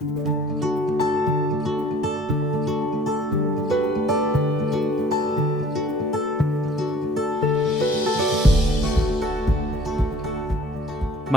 มห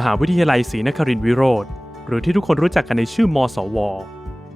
าวิทยาลัยศรีนครินทรวิโรธหรือที่ทุกคนรู้จักกันในชื่อมสว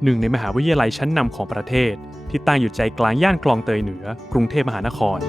หนึ่งในมหาวิทยาลัยชั้นนำของประเทศ ที่ตั้งอยู่ใจกลางย่านคลองเตยเหนือ กรุงเทพมหานคร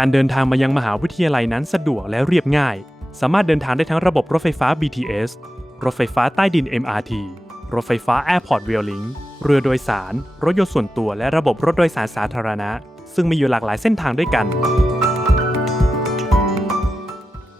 การเดินทางมายังมหาวิทยาลัยนั้นสะดวกและเรียบง่าย สามารถเดินทางได้ทั้งระบบรถไฟฟ้า BTS รถไฟฟ้าใต้ดิน MRT รถไฟฟ้า Airport Rail Link เรือโดยสาร รถยนต์ส่วนตัวและระบบรถโดยสารสาธารณะ ซึ่งมีอยู่หลากหลายเส้นทางด้วยกัน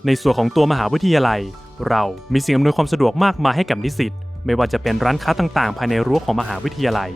ในส่วนของตัวมหาวิทยาลัย เรามีสิ่งอำนวยความสะดวกมากมายให้กับนิสิต ไม่ว่าจะเป็นร้านค้าต่างๆ ภายในรั้วของมหาวิทยาลัย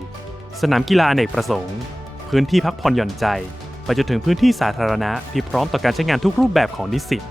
สนามกีฬาอเนกประสงค์ พื้นที่พักผ่อนหย่อนใจ ไปจนถึงพื้นที่สาธารณะที่พร้อมต่อการใช้งานทุกรูปแบบของนิสิต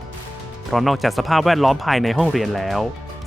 เพราะนอกจากสภาพแวดล้อมภายในห้องเรียนแล้ว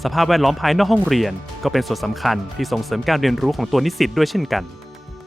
สภาพแวดล้อมภายนอกห้องเรียน ก็เป็นส่วนสำคัญที่ส่งเสริมการเรียนรู้ของตัวนิสิตด้วยเช่นกัน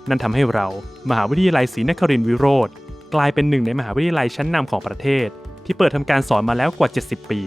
นั่นทำให้เรา มหาวิทยาลัยศรีนครินทรวิโรธกลายเป็นหนึ่งในมหาวิทยาลัยชั้นนำของประเทศ ที่เปิดทำการสอนมาแล้วกว่า 70 ปี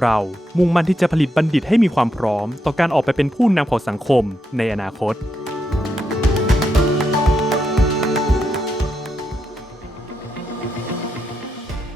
เรามุ่งมั่นที่จะผลิตบัณฑิตให้มีความพร้อม ต่อการออกไปเป็นผู้นำของสังคมในอนาคต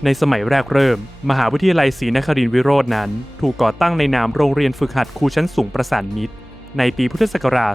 ในสมัยแรกเริ่ม มหาวิทยาลัยศรีนครินทรวิโรจน์นั้น ถูกก่อตั้งในนามโรงเรียนฝึกหัดครูชั้นสูงประสานมิตร ในปีพุทธศักราช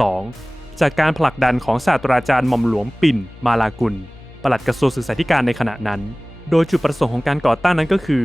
2492 จากการผลักดันของศาสตราจารย์หม่อมหลวงปิ่น มาลากุล ปลัดกระทรวงศึกษาธิการในขณะนั้น โดยจุดประสงค์ของการก่อตั้งนั้นก็คือ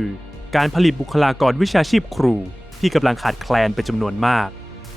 การผลิตบุคลากรวิชาชีพครู ที่กำลังขาดแคลนเป็นจำนวนมาก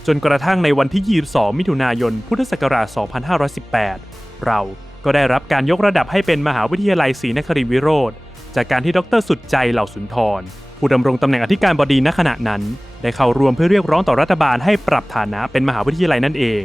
จนกระทั่งในวันที่ 22 มิถุนายน พุทธศักราช 2518 เรา ก็ได้รับการยกระดับให้เป็นมหาวิทยาลัยศรีนครินทรวิโรธจากการที่ดรสุดใจเหล่าสุนทร ผู้ดำรงตำแหน่งอธิการบดีณขณะนั้น ได้เข้าร่วมเพื่อเรียกร้องต่อรัฐบาลให้ปรับฐานะเป็นมหาวิทยาลัยนั่นเอง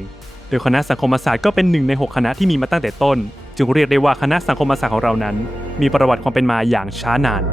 โดยคณะสังคมศาสตร์ก็เป็นหนึ่งใน 6 คณะที่มีมาตั้งแต่ต้น จึงเรียกได้ว่าคณะสังคมศาสตร์ของเรานั้น มีประวัติความเป็นมาอย่างช้านาน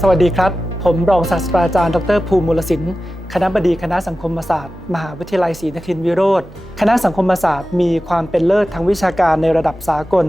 สวัสดีครับ ผมรองศาสตราจารย์ ดรภูมิมูลศิลป์คณะบดีคณะสังคมศาสตร์ มหาวิทยาลัยศรีนครินทรวิโรธ คณะสังคมศาสตร์มีความเป็นเลิศทางวิชาการในระดับสากล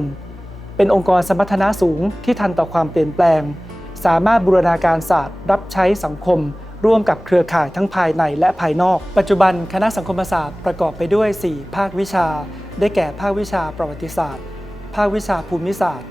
เป็นองค์กรสมรรถนะสูงที่ทันต่อความเปลี่ยนแปลง สามารถบูรณาการศาสตร์ รับใช้สังคม ร่วมกับเครือข่ายทั้งภายในและภายนอก ปัจจุบันคณะสังคมศาสตร์ประกอบไปด้วย 4 ภาควิชา ได้แก่ภาควิชาประวัติศาสตร์ ภาควิชาภูมิศาสตร์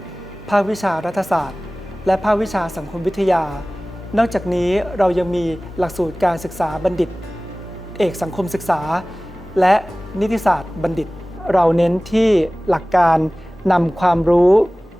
ภาควิชารัฐศาสตร์ และภาควิชาสังคมวิทยา นอกจากนี้เรายังมีหลักสูตรการศึกษาบัณฑิต เอกสังคมศึกษา และนิติศาสตร์บัณฑิต เราเน้นที่หลักการนำความรู้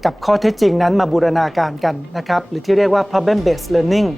กับข้อเท็จจริงนั้นมาบูรณาการกันนะครับ หรือที่เรียกว่า problem based learning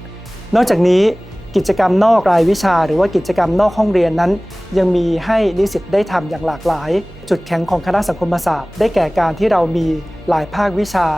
นอกจากนี้กิจกรรมนอกรายวิชา หรือว่ากิจกรรมนอกห้องเรียนนั้น ยังมีให้นิสิตได้ทำอย่างหลากหลาย จุดแข็งของคณะสังคมศาสตร์ ได้แก่การที่เรามีหลายภาควิชา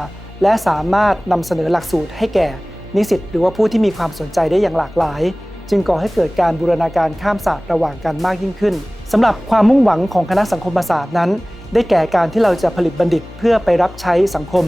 และสามารถนำเสนอหลักสูตรให้แก่ นิสิตหรือว่าผู้ที่มีความสนใจได้อย่างหลากหลาย จึงก่อให้เกิดการบูรณาการข้ามศาสตร์ระหว่างกันมากยิ่งขึ้นสำหรับความมุ่งหวังของคณะสังคมศาสตร์นั้น ได้แก่การที่เราจะผลิตบัณฑิตเพื่อไปรับใช้สังคม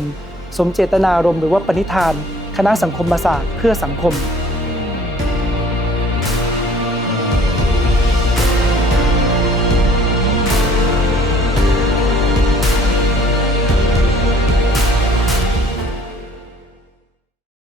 สมเจตนารมณ์หรือว่าปณิธาน คณะสังคมศาสตร์เพื่อสังคม